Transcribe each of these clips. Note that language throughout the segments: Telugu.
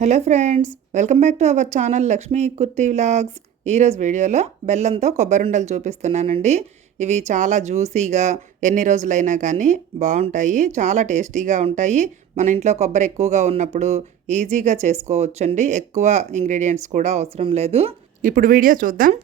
Hello friends welcome back to our channel Lakshmi Kurti vlogs. ఈరోజు వీడియోలో బెల్లంతో కొబ్బరుండలు చూపిస్తున్నానండి. ఇవి చాలా జ్యూసీగా ఎన్ని రోజులైనా కానీ బాగుంటాయి చాలా టేస్టీగా ఉంటాయి. మన ఇంట్లో కొబ్బరి ఎక్కువగా ఉన్నప్పుడు ఈజీగా చేసుకోవచ్చండి. ఎక్కువ ఇంగ్రీడియంట్స్ కూడా అవసరం లేదు. ఇప్పుడు వీడియో చూద్దాం.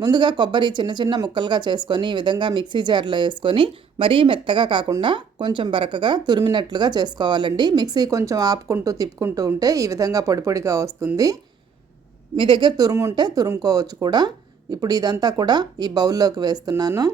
ముందుగా కొబ్బరి చిన్న చిన్న ముక్కలుగా చేసుకొని ఈ విధంగా మిక్సీ జార్లో వేసుకొని మరీ మెత్తగా కాకుండా కొంచెం బరకగా తురిమినట్లుగా చేసుకోవాలండి. మిక్సీ కొంచెం ఆపుకుంటూ తిప్పుకుంటూ ఉంటే ఈ విధంగా పొడిపొడిగా వస్తుంది. మీ దగ్గర తురుము ఉంటే తురుముకోవచ్చు కూడా. ఇప్పుడు ఇదంతా కూడా ఈ బౌల్లోకి వేస్తున్నాను.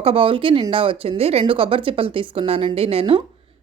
ఒక బౌల్కి నిండా వచ్చింది. రెండు కొబ్బరి చిప్పలు తీసుకున్నానండి నేను.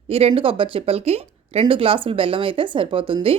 ఈ రెండు కొబ్బరి చిప్పలకి రెండు గ్లాసులు బెల్లం అయితే సరిపోతుంది.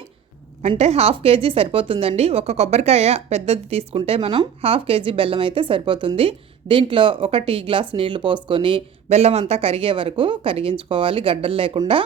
అంటే హాఫ్ కేజీ సరిపోతుందండి. ఒక కొబ్బరికాయ పెద్దది తీసుకుంటే మనం హాఫ్ కేజీ బెల్లం అయితే సరిపోతుంది. దీంట్లో ఒక టీ గ్లాస్ నీళ్ళు పోసుకొని బెల్లం అంతా కరిగే వరకు కరిగించుకోవాలి. గడ్డలు లేకుండా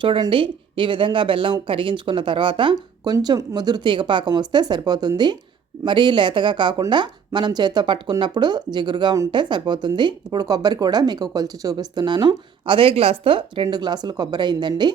చూడండి ఈ విధంగా బెల్లం కరిగించుకున్న తర్వాత కొంచెం ముదురు తీగపాకం వస్తే సరిపోతుంది. మరీ లేతగా కాకుండా మనం చేత్తో పట్టుకున్నప్పుడు జిగురుగా ఉంటే సరిపోతుంది. ఇప్పుడు కొబ్బరి కూడా మీకు కొలిచి చూపిస్తున్నాను. అదే గ్లాస్తో రెండు గ్లాసులు కొబ్బరి అయిందండి.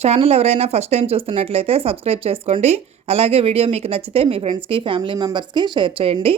ఛానల్ ఎవరైనా ఫస్ట్ టైం చూస్తున్నట్లయితే సబ్స్క్రైబ్ చేసుకోండి. అలాగే వీడియో మీకు నచ్చితే మీ ఫ్రెండ్స్కి ఫ్యామిలీ మెంబర్స్కి షేర్ చేయండి.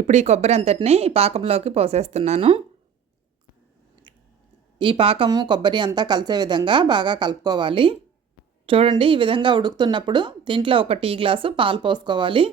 ఇప్పుడు ఈ కొబ్బరి అంతటిని ఈ పాకంలోకి పోసేస్తున్నాను. ఈ పాకము కొబ్బరి అంతా కలిసే విధంగా బాగా కలుపుకోవాలి. చూడండి ఈ విధంగా ఉడుకుతున్నప్పుడు దీంట్లో ఒక టీ గ్లాసు పాలు పోసుకోవాలి.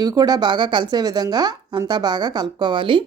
ఇవి కూడా బాగా కలిసే విధంగా అంతా బాగా కలుపుకోవాలి.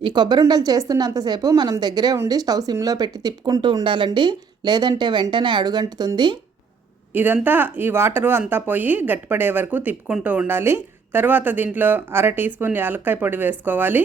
ఈ కొబ్బరి ఉండలు చేస్తున్నంతసేపు మనం దగ్గరే ఉండి స్టవ్ సిమ్లో పెట్టి తిప్పుకుంటూ ఉండాలండి. లేదంటే వెంటనే అడుగంటుతుంది. ఇదంతా ఈ వాటరు అంతా పోయి గట్టిపడే వరకు తిప్పుకుంటూ ఉండాలి. తర్వాత దీంట్లో అర టీ స్పూన్ యాలక్కాయ పొడి వేసుకోవాలి.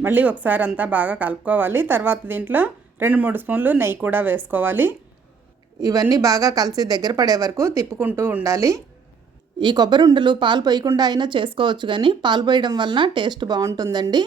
మళ్ళీ ఒకసారి అంతా బాగా కలుపుకోవాలి. తర్వాత దీంట్లో రెండు మూడు స్పూన్లు నెయ్యి కూడా వేసుకోవాలి. ఇవన్నీ బాగా కలిసి దగ్గర పడే వరకు తిప్పుకుంటూ ఉండాలి. ఈ కొబ్బరి ఉండలు పాలు పోయకుండా అయినా చేసుకోవచ్చు కానీ పాలు పోయడం వలన టేస్ట్ బాగుంటుందండి.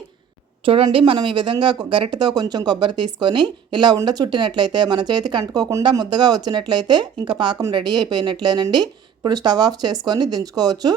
చూడండి మనం ఈ విధంగా గరిటతో కొంచెం కొబ్బరి తీసుకొని ఇలా ఉండ చుట్టినట్లయితే మన చేతికి అంటుకోకుండా ముద్దగా వచ్చినట్లయితే ఇంకా పాకం రెడీ అయిపోయినట్లేనండి. ఇప్పుడు స్టవ్ ఆఫ్ చేసుకొని దించుకోవచ్చు.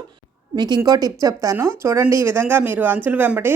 మీకు ఇంకో టిప్ చెప్తాను. చూడండి ఈ విధంగా మీరు అంచులు వెంబడి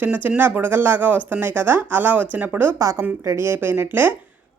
చిన్న చిన్న బుడగల్లాగా వస్తున్నాయి కదా అలా వచ్చినప్పుడు పాకం రెడీ అయిపోయినట్లే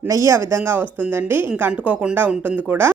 నెయ్యి ఆ విధంగా వస్తుందండి. ఇంకా అంటుకోకుండా ఉంటుంది కూడా.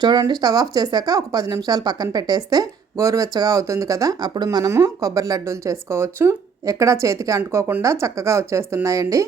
చూడండి స్టవ్ ఆఫ్ చేశాక ఒక పది నిమిషాలు పక్కన పెట్టేస్తే గోరువెచ్చగా అవుతుంది కదా అప్పుడు మనము కొబ్బరి లడ్డూలు చేసుకోవచ్చు. ఎక్కడా చేతికి అంటుకోకుండా చక్కగా వచ్చేస్తున్నాయండి.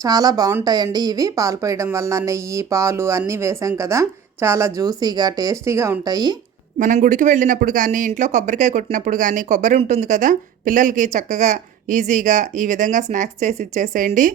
చాలా బాగుంటాయండి ఇవి. పాలు పోయడం వలన నెయ్యి పాలు అన్నీ వేసాం కదా. చాలా జ్యూసీగా టేస్టీగా ఉంటాయి. మనం గుడికి వెళ్ళినప్పుడు కానీ ఇంట్లో కొబ్బరికాయ కొట్టినప్పుడు కానీ కొబ్బరి ఉంటుంది కదా. పిల్లలకి చక్కగా ఈజీగా ఈ విధంగా స్నాక్స్ చేసి ఇచ్చేసేయండి.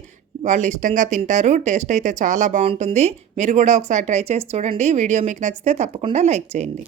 వాళ్ళు ఇష్టంగా తింటారు. టేస్ట్ అయితే చాలా బాగుంటుంది. మీరు కూడా ఒకసారి ట్రై చేసి చూడండి. వీడియో మీకు నచ్చితే తప్పకుండా లైక్ చేయండి.